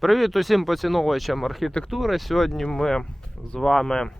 Привіт усім поціновувачам архітектури. Сьогодні ми з вами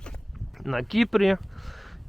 на Кіпрі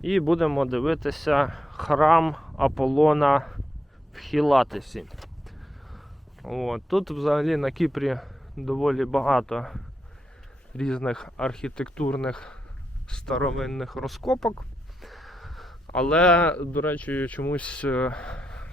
і будемо дивитися храм Аполлона в Хілатисі. От. Тут взагалі на Кіпрі доволі багато різних архітектурних старовинних розкопок. Але, до речі, чомусь е,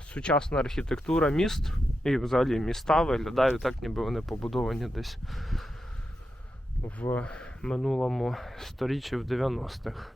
сучасна архітектура міст і взагалі міста виглядають так, ніби вони побудовані десь в минулому сторіччі в 90-х.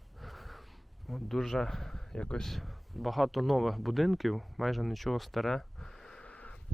От Дуже якось багато нових будинків, майже нічого старе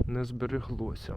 не збереглося.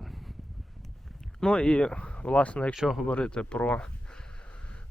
Ну і, власне, якщо говорити про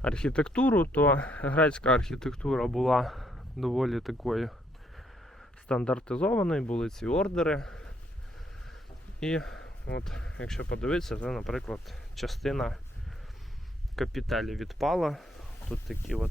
архітектуру, то грецька архітектура була доволі такою стандартизованою, були ці ордери. І от, якщо подивитися, це, наприклад, частина капітелі відпала. Тут такі от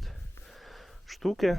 штуки,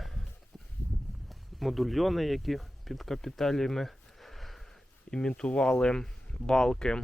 модульйони, які під капітеліями імітували балки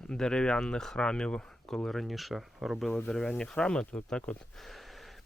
дерев'яних храмів. Коли раніше робили дерев'яні храми, то так от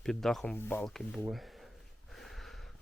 під дахом балки були.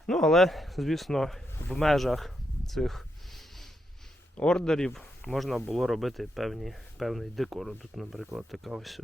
Ну, але, звісно, в межах цих ордерів можна було робити певні, певний декор. Тут, наприклад, така ось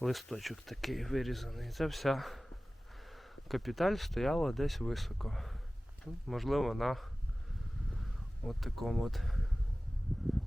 листочок такий вирізаний. Це вся капіталь стояла десь високо. Ну, Можливо, на от такому от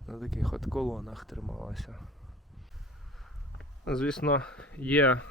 на таких от колонах трималася. Звісно, є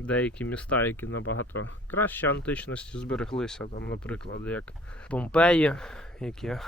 деякі міста, які набагато краще античності збереглися, там, наприклад, як Помпеї, які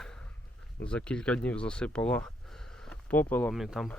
за кілька днів засипало попелом і там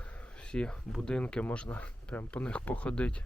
всі будинки можна прям по них походити.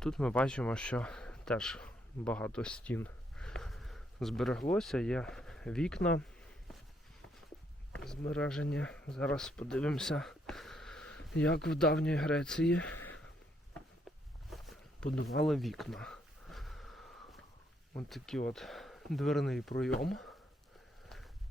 Тут ми бачимо, що теж багато стін збереглося, є вікна збережені. Зараз подивимося, як в давній Греції будували вікна. Ось такий от дверний пройом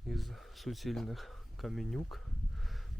із суцільних каменюк.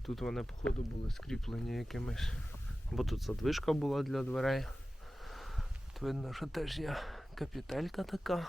Тут вони, походу, були скріплені якимись. Бо тут задвижка була для дверей. Тут видно, що теж є капітелька така.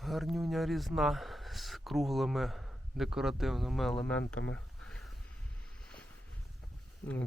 Гарнюня різна з круглими декоративними елементами.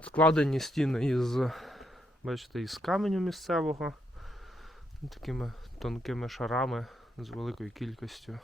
Складені стіни із, бачите, із каменю місцевого. Такими тонкими шарами з великою кількістю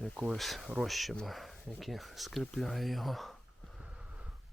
якогось розчину, який скріпляє його.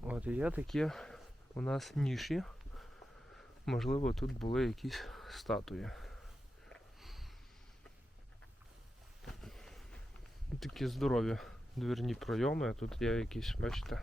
От і є такі у нас ніші. Можливо, тут були якісь статуї. Такі здорові двірні пройоми, а тут є якісь, бачите,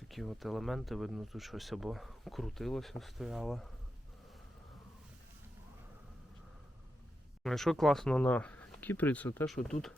такі от елементи, видно, тут щось або крутилося, стояло. Що класно на Кіпрі, це те, що тут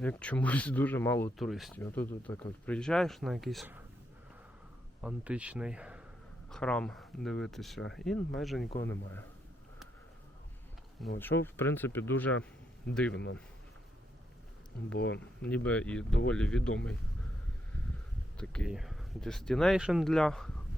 як чомусь дуже мало туристів. Тут так от приїжджаєш на якийсь античний храм дивитися і майже нікого немає. Ну, от, що в принципі дуже дивно. Бо ніби і доволі відомий такий destination для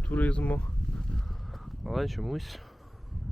туризму, але чомусь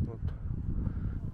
от,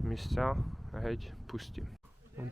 місця геть пусті.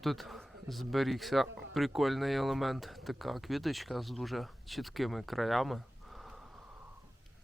Тут зберігся прикольний елемент, така квіточка з дуже чіткими краями.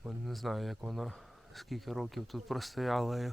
Не знаю, як вона скільки років тут простояла і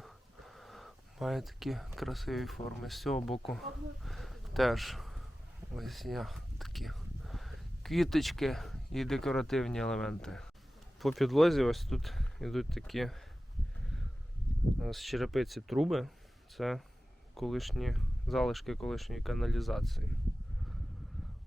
має такі красиві форми. З цього боку теж ось є такі квіточки і декоративні елементи. По підлозі ось тут йдуть такі з черепиці труби. Це колишні залишки колишньої каналізації.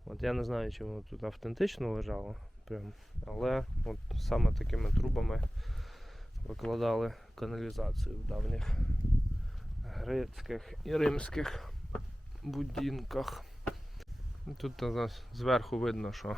От я не знаю, чи воно тут автентично лежало, прям, але от саме такими трубами викладали каналізацію в давніх грецьких і римських будинках. Тут зверху видно, що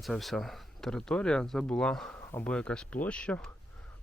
ця вся територія це була або якась площа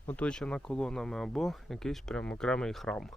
оточена колонами, або якийсь прям окремий храм.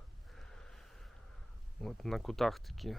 От на кутах такі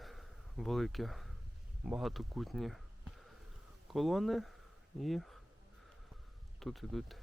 великі багатокутні колони і тут ідуть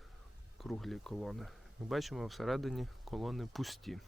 круглі колони. Як бачимо, всередині колони пусті.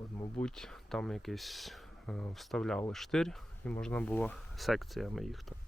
От, мабуть, там якийсь е, вставляли штир і можна було секціями їх так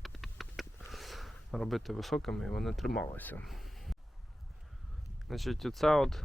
робити високими і вони трималися. Значить, оця от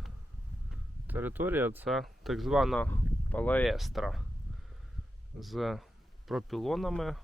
територія це так звана палаестра з пропілонами,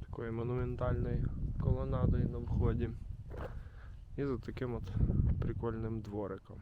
такою монументальною колонадою на вході. І за таким от прикольним двориком.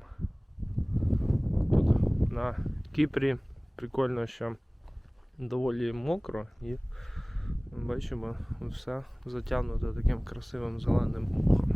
Тут на Кіпрі прикольно, що доволі мокро і бачимо все затягнуто таким красивим зеленим мохом.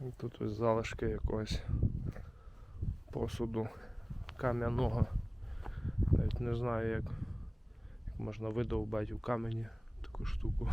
І Тут ось залишки якогось посуду кам'яного. Навіть не знаю, як, як можна видовбати у камені таку штуку.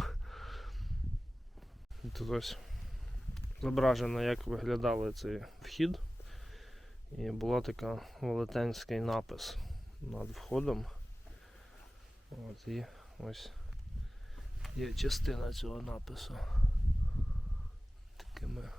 Тут ось зображено, як виглядав цей вхід. І була така велетенський напис над входом. От і ось є частина цього напису. Такими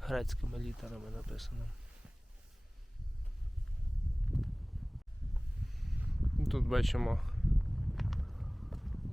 грецькими літерами написано. Тут бачимо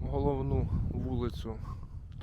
головну вулицю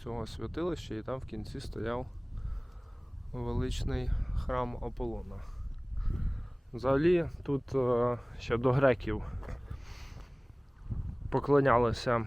цього святилища і там в кінці стояв величний храм Аполлона. Взагалі тут е, ще до греків поклонялися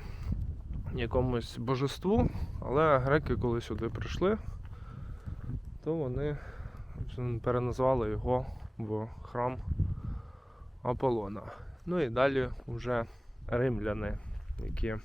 якомусь божеству, але греки, коли сюди прийшли, то вони переназвали його в храм Аполлона. Ну і далі вже римляни, які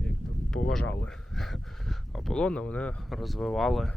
якби поважали Аполлона, вони розвивали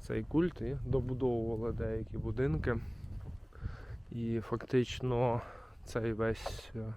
цей культ і добудовували деякі будинки. І фактично цей весь е,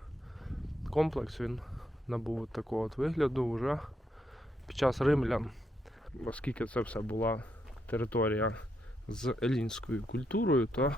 комплекс він набув такого от вигляду вже під час римлян, оскільки це все була територія з елінською культурою, то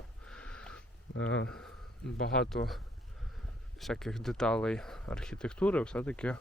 багато всяких деталей архітектури все-таки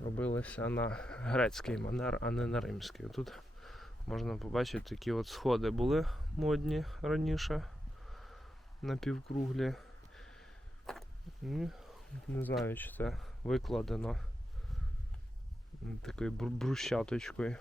робилися на грецький манер, а не на римський. Тут можна побачити, такі от сходи були модні раніше напівкруглі. І не знаю, чи це викладено такою бру- брусчаточкою.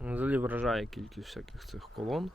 Взагалі вражає кількість всяких цих колон.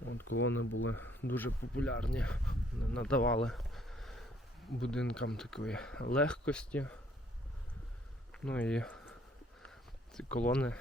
От колони були дуже популярні, надавали будинкам такої легкості. Ну і ці колони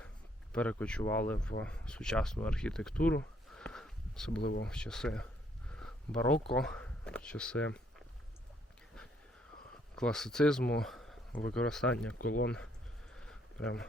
перекочували в сучасну архітектуру, особливо в часи бароко, в часи класицизму, використання колон прям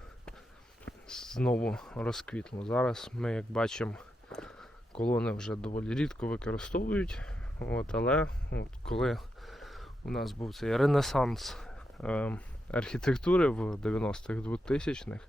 знову розквітло. Зараз ми, як бачимо, колони вже доволі рідко використовують. От, але от, коли у нас був цей ренесанс е, архітектури в 90-х 2000-х,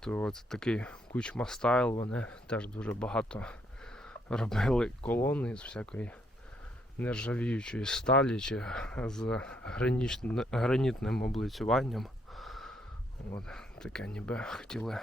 то от такий кучма стайл, вони теж дуже багато робили колон із всякої нержавіючої сталі чи з гранічне- гранітним облицюванням. От, таке ніби хотіли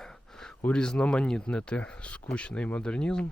урізноманітнити скучний модернізм,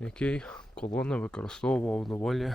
який колони використовував доволі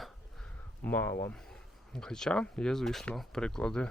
мало. Хоча є, звісно, приклади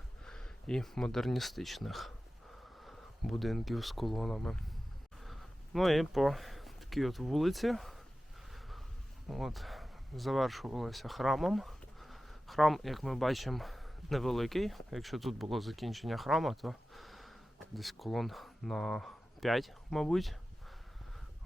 і модерністичних будинків з колонами. Ну і по такій от вулиці от, завершувалося храмом. Храм, як ми бачимо, невеликий. Якщо тут було закінчення храма, то десь колон на 5, мабуть.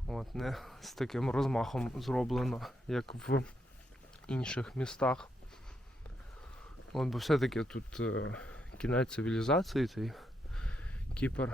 От, не з таким розмахом зроблено, як в інших містах. От, бо все-таки тут е, кінець цивілізації, цей Кіпр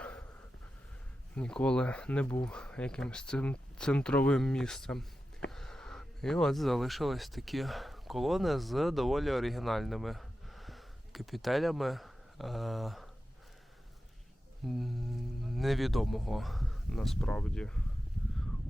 ніколи не був якимось цен- центровим місцем. І от залишились такі колони з доволі оригінальними капітелями е, невідомого насправді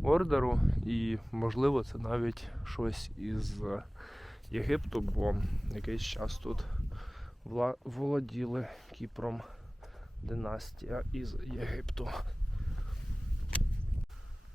ордеру, і можливо це навіть щось із е, Єгипту, бо якийсь час тут володіли Кіпром династія із Єгипту.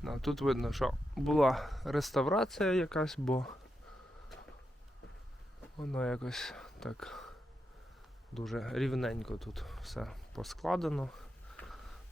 Ну, тут видно, що була реставрація якась, бо воно якось так дуже рівненько тут все поскладено.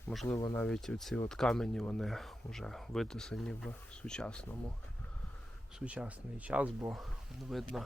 Можливо, навіть оці от камені вони вже витисані в сучасному сучасний час, бо видно,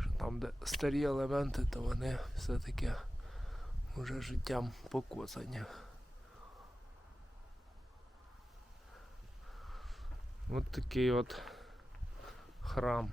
що там, де старі елементи, то вони все-таки вже життям покоцані. От такий от храм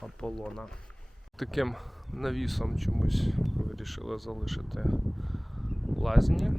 Аполлона. Таким навісом чомусь вирішили залишити лазні.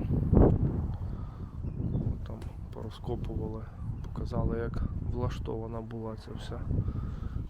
Там порозкопували, показали, як влаштована була ця вся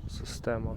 система.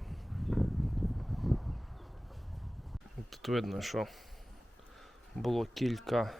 Тут видно, що було кілька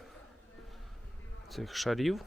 цих шарів.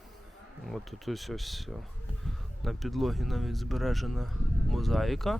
От тут ось ось на підлогі навіть збережена мозаїка.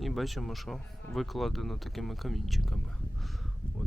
І бачимо, що викладено такими камінчиками.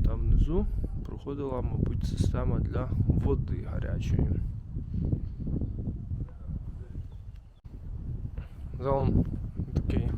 Там внизу проходила, мабуть, система для води гарячої. Загалом такий,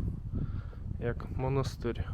як монастир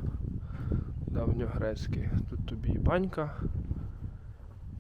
давньогрецький. Тут тобі і банька,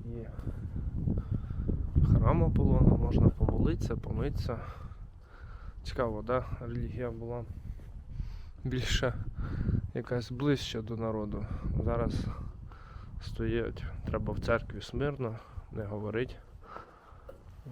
і храм Аполлона, можна помолитися, помитися. Цікаво, да? Релігія була більше якась ближча до народу. Зараз стоять, треба в церкві смирно, не говорить.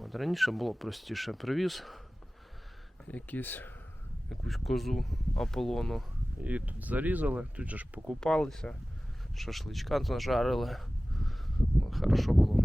От раніше було простіше привіз якісь, якусь козу Аполлону. І тут зарізали, тут же ж покупалися, шашличка зажарили. От, хорошо було.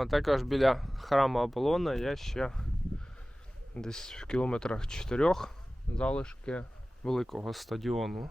А також біля храму Аполлона є ще десь в кілометрах чотирьох залишки великого стадіону.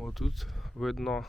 О, тут видно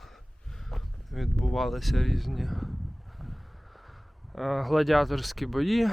відбувалися різні е, гладіаторські бої,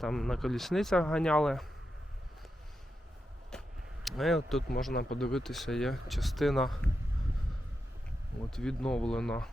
там на колісницях ганяли. І от тут можна подивитися, є частина от відновлена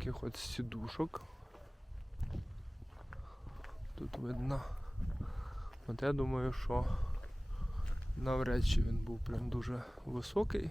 таких от сідушок. Тут видно. От я думаю, що навряд чи він був прям дуже високий.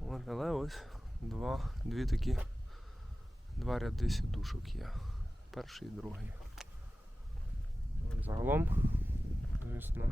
От, але ось два, дві такі два ряди сідушок є. Перший і другий. Загалом, звісно,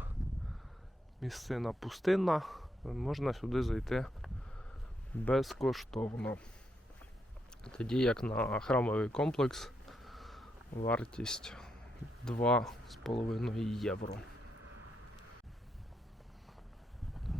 місцина пустинна, можна сюди зайти безкоштовно. Тоді як на храмовий комплекс вартість 2,5 євро.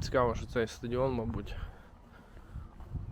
Цікаво, що цей стадіон, мабуть,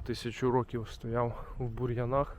тисячу років стояв в бур'янах,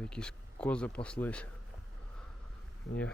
якісь кози паслись. І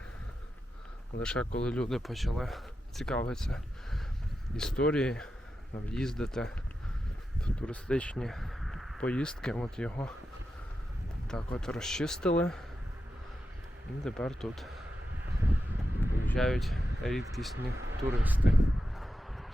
лише коли люди почали цікавитися історією, їздити в туристичні поїздки, от його так от розчистили. І тепер тут приїжджають рідкісні туристи.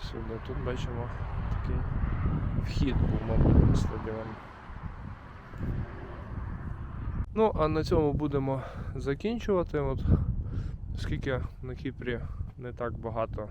Сюди тут бачимо такий вхід був, мабуть, на стадіон. Ну, а на цьому будемо закінчувати. От, оскільки на Кіпрі не так багато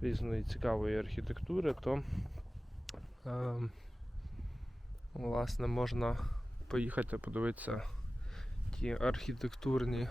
різної цікавої архітектури, то е, власне можна поїхати подивитися ті архітектурні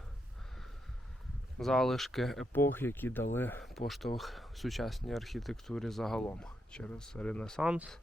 залишки епох, які дали поштовх сучасній архітектурі загалом через Ренесанс,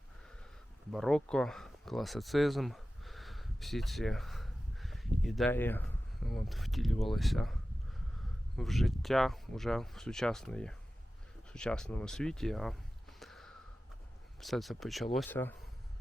барокко, класицизм. Всі ці ідеї от, втілювалися в життя вже в сучасної, в сучасному світі, а все це почалося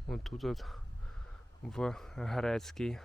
отут от в грецькій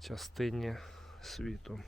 частині світу.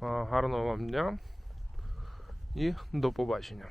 Гарного вам дня і до побачення.